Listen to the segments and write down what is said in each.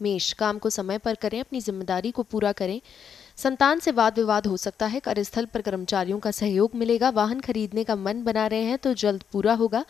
मेष काम को समय पर करें अपनी ज़िम्मेदारी को पूरा करें। संतान से वाद विवाद हो सकता है, कार्यस्थल पर कर्मचारियों का सहयोग मिलेगा, वाहन खरीदने का मन बना रहे हैं तो जल्द पूरा होगा।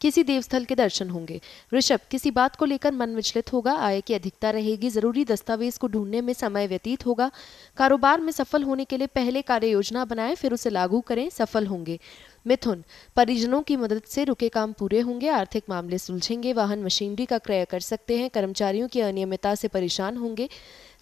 किसी देवस्थल के दर्शन होंगे। ऋषभ, किसी बात को लेकर मन विचलित होगा, आय की अधिकता रहेगी, ज़रूरी दस्तावेज़ को ढूँढने में समय व्यतीत होगा। कारोबार में सफल होने के लिए पहले कार्य योजना बनाएँ, फिर उसे लागू करें, सफल होंगे। मिथुन, परिजनों की मदद से रुके काम पूरे होंगे, आर्थिक मामले सुलझेंगे, वाहन मशीनरी का क्रय कर सकते हैं, कर्मचारियों की अनियमितता से परेशान होंगे।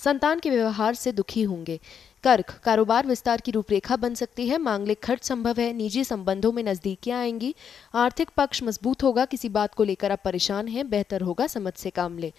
संतान के व्यवहार से दुखी होंगे। कर्क, कारोबार विस्तार की रूपरेखा बन सकती है। मांगलिक खर्च संभव है। निजी संबंधों में नजदीकियाँ आएँगी। आर्थिक पक्ष मज़बूत होगा। किसी बात को लेकर आप परेशान हैं। बेहतर होगा समझ से काम ले।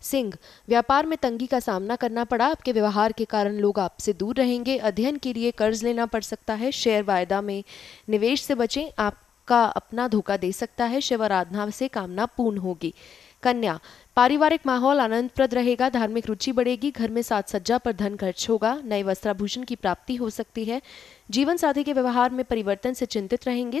सिंह, व्यापार में तंगी का सामना करना पड़ा। आपके व्यवहार के कारण लोग आपसे दूर रहेंगे। अध्ययन के लिए कर्ज लेना पड़ सकता है। शेयर वायदा में निवेश से बचें। आपका अपना धोखा दे सकता है। शिव आराधना से कामना पूर्ण होगी। कन्या। पारिवारिक माहौल आनंदप्रद रहेगा, धार्मिक रुचि बढ़ेगी, घर में साथ सज्जा पर धन खर्च होगा, नए वस्त्राभूषण की प्राप्ति हो सकती है। जीवन साथी के व्यवहार में परिवर्तन से चिंतित रहेंगे,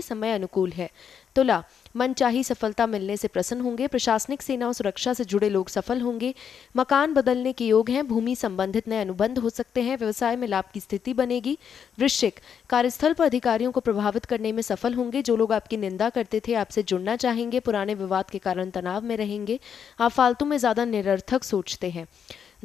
समय अनुकूल है। तुला, मन चाही सफलता मिलने से प्रसन्न होंगे, प्रशासनिक सेना और सुरक्षा से जुड़े लोग सफल होंगे। मकान बदलने के योग हैं, भूमि संबंधित नए अनुबंध हो सकते हैं, व्यवसाय में लाभ की स्थिति बनेगी। वृश्चिक, कार्यस्थल पर अधिकारियों को प्रभावित करने में सफल होंगे, जो लोग आपकी निंदा करते थे, आपसे जुड़ना चाहेंगे, पुराने विवाद के कारण तनाव में रहेंगे। आप फालतू में ज़्यादा निरर्थक सोचते हैं।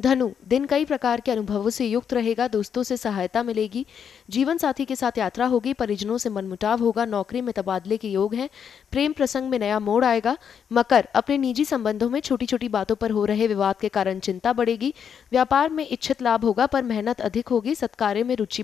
धनु, दिन कई प्रकार के अनुभवों से युक्त रहेगा, दोस्तों से सहायता मिलेगी, जीवन साथी के साथ यात्रा होगी, परिजनों से मनमुटाव होगा, नौकरी में तबादले के योग हैं, प्रेम प्रसंग में नया मोड़ आएगा, मकर, अपने निजी संबंधों में छोटी छोटी बातों पर हो रहे विवाद के कारण चिंता बढ़ेगी, व्यापार में इच्छित लाभ होगा, पर मेहनत अधिक होगी, सत्कार्य में रुचि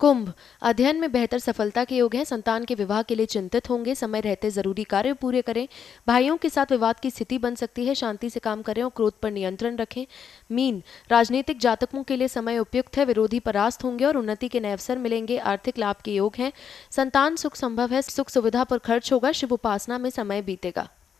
कुंभ। अध्ययन में बेहतर सफलता के योग हैं। संतान के विवाह के लिए चिंतित होंगे। समय रहते ज़रूरी कार्य पूरे करें। भाइयों के साथ विवाद की स्थिति बन सकती है। शांति से काम करें और क्रोध पर नियंत्रण रखें। मीन। राजनीतिक जातकों के लिए समय उपयुक्त है। विरोधी परास्त होंगे और उन्नति के नए अवसर मिलेंगे। आर्थिक लाभ के योग हैं। संतान सुख संभव है। सुख सुविधा पर खर्च होगा। शिव उपासना में समय बीतेगा।